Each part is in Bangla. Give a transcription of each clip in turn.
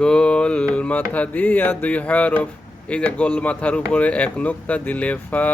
গোল মাথা দিয়া দুই হরফ, এই যে গোল মাথার উপরে এক নুক্তা দিলে ফা,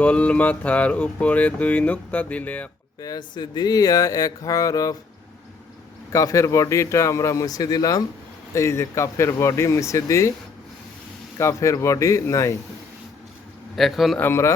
গোল মাথার উপরে দুই নুক্তা দিলে পেস দিয়া এক হরফ, কাফের বডিটা আমরা মুছে দিলাম, এই যে কাফের বডি মুছে দিই, কাফের বডি নাই। এখন আমরা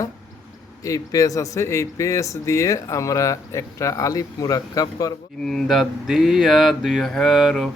এই পেস আছে, এই পেস দিয়ে আমরা একটা আলিফ মুরাক্কাব করব। তিন দাঁত দিয়া দুই হরফ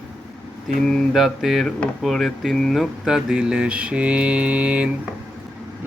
তিন দাঁতের উপরে তিন নুক্তা দিলে শিন।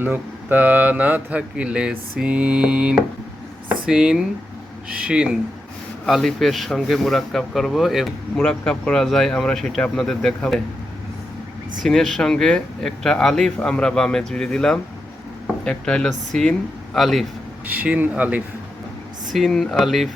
নুক্তা না থাকিলে সিন। সিন, শিন। আলিফের সঙ্গে মুরাক্কাব করব। এ মুরাক্কাব করা যায়, আমরা সেটা আপনাদের দেখাবো। সিনের সঙ্গে একটা আলিফ আমরা বামে জুড়ে দিলাম। একটা হলো সিন, আলিফ। শিন, আলিফ। সিন, আলিফ।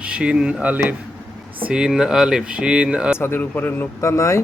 শিন, আলিফ। সিন, আলিফ, শিন সাদের উপরে নুক্তা নাই,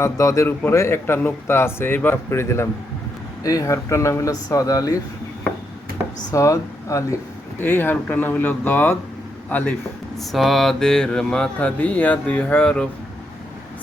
আর দদের উপরে একটা নুক্তা আছে, এইবার করে দিলাম। এই হারফটার নাম হলো সদ আলিফ সদ আলিফ। এই হারফটার নাম হলো দদ আলিফ। সদের মাথা দিয়া দুই হরফ,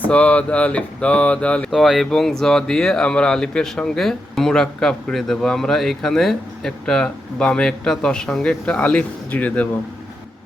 সদ আলিফ, দদ আলিফ। ত এবং জ দিয়ে আমরা আলিফের সঙ্গে মুরাক্কাব করে দেব। আমরা এইখানে একটা বামে একটা, তর সঙ্গে একটা আলিফ জুড়ে দেব।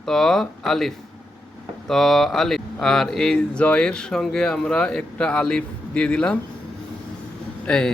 ত আলিফ। ত আলিফ, আর এই জয়ের সঙ্গে আমরা একটা আলিফ দিয়ে দিলাম। এই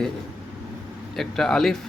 একটা আলিফ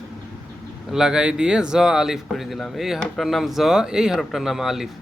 লাগাই দিয়ে জ আলিফ করে দিলাম। এই হরফটার নাম জ, এই হরফটার নাম আলিফ।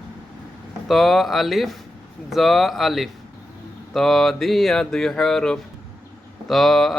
ত আলিফ, জ আলিফ। ত দিয়া দুই হরফ। ত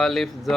আলিফ, জ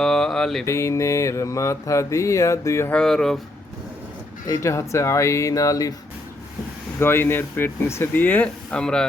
আলিফ। আইনের মাথা দিয়া দুই হরফ। এইটা হচ্ছে আইন আলিফ। গইনের পেট নিচে দিয়ে আমরা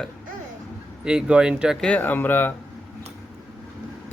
এই গইনটাকে আমরা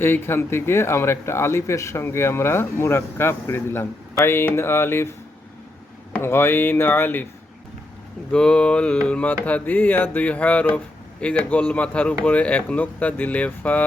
এইখান থেকে আমরা একটা আলিফের সঙ্গে আমরা মুরাক্কাব করে দিলাম। আইন আলিফ গইন আলিফ। গোল মাথা দিয়া দুই হরফ। এই যে গোল মাথার উপরে এক নুক্তা দিলে ফা।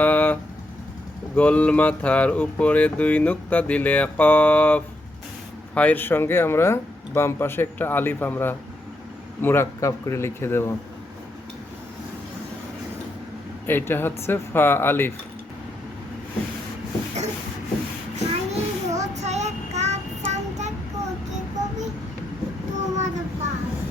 গোল মাথার উপরে দুই নুক্তা দিলে কফ। ফাইয়ের সঙ্গে আমরা বাম পাশে একটা আলিফ আমরা মুরাক্কাব করে লিখে দেব। এইটা হচ্ছে ফা আলিফ।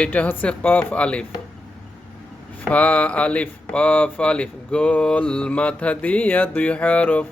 এইটা হচ্ছে কফ আলিফ। ফা আলিফ, কফ আলিফ। গোল মাথা দিয়া দুই হরফ।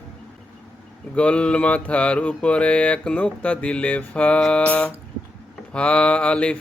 গোল মাথার উপরে এক নুক্তা দিলে ফা। ফা আলিফ।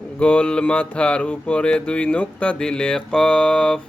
গোল মাথার উপরে দুই নুক্তা দিলে কফ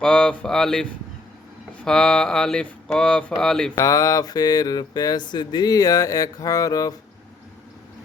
কফ আলিফ, ফা আলিফ, কফ আলিফ। কাফের পেস দিয়া এক হরফ।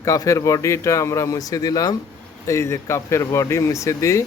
কাফের বডিটা আমরা মুছে দিলাম। এই যে কাফের বডি মুছে দিই।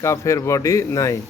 কাফের বডি নাই।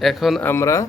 এখন আমরা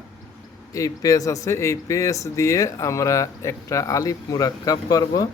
এই পেস আছে, এই পেস দিয়ে আমরা একটা আলিফ মুরাক্কাব করব।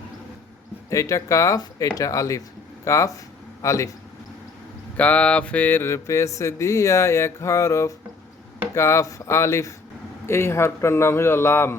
এটা কাফ, এইটা আলিফ। কাফ, আলিফ। কাফের পেজ দিয়া এক হরফ, কাফ, আলিফ। এই হরফটার নাম হলো লাম।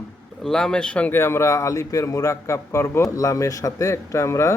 লামের সঙ্গে আমরা আলিফের মুরাক্কাব করব। লামের সাথে একটা আমরা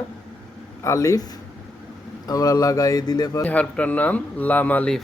আলিফ, আমরা লাগাই দিলে পরে। হরফটার নাম লাম আলিফ।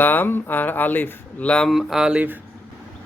লাম আর আলিফ, লাম আলিফ।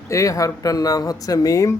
এই হরফটার নাম হচ্ছে মিম।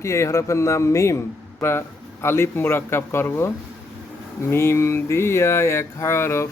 কি এই হরফের নাম মিম? আমরা আলিফ মুরাক্কাব করব। মিম দিয়া এক হরফ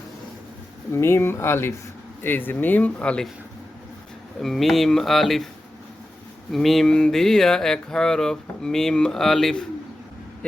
মিম আলিফ, এই যে মিম আলিফ মিম আলিফ, মিম দিয়া এক হরফ মিম আলিফ,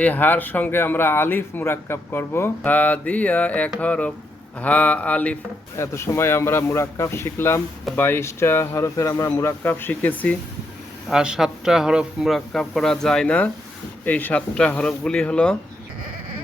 এই হার সঙ্গে আমরা আলিফ মুরাক্কাব করব। হা দিয়া এক হরফ হা আলিফ, এত সময় আমরা মুরাক্কাব শিখলাম। বাইশটা হরফের আমরা মুরাক্কাব শিখেছি, আর সাতটা হরফ মুরাক্কাব করা যায় না। এই সাতটা হরফগুলি হলো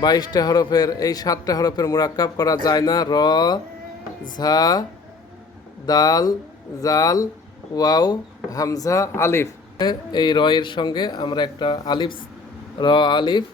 বাইশটা হরফের, এই সাতটা হরফের মুরাক্কাব করা যায় না। র, ঝা, দাল, জাল, ওয়াও, হামজা, আলিফ। এই র এর সঙ্গে আমরা একটা আলিফ, র আলিফ,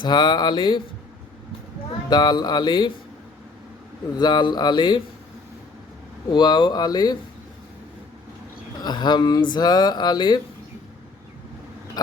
ঝা আলিফ, দাল আলিফ, জাল আলিফ, ওয়াও আলিফ, হামজা আলিফ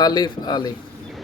আলিফ আলিফ।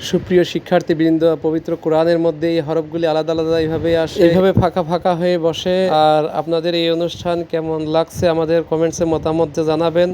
সুপ্রিয় শিক্ষার্থীবৃন্দ পবিত্র কোরআনের মধ্যে এই হরফগুলি আলাদা আলাদা এইভাবে আসে। এইভাবে ফাঁকা ফাঁকা হয়ে বসে। আর আপনাদের এই অনুষ্ঠান কেমন লাগছে আমাদের কমেন্টসে মতামত জানাবেন।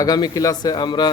আগামী ক্লাসে আমরা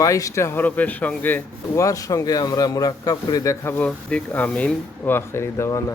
বাইশটা হরফের সঙ্গে ওয়ার সঙ্গে আমরা মুরাক্কাব করে দেখাবো। দিক আমিন ওয়াখেরি দেওয়ানা।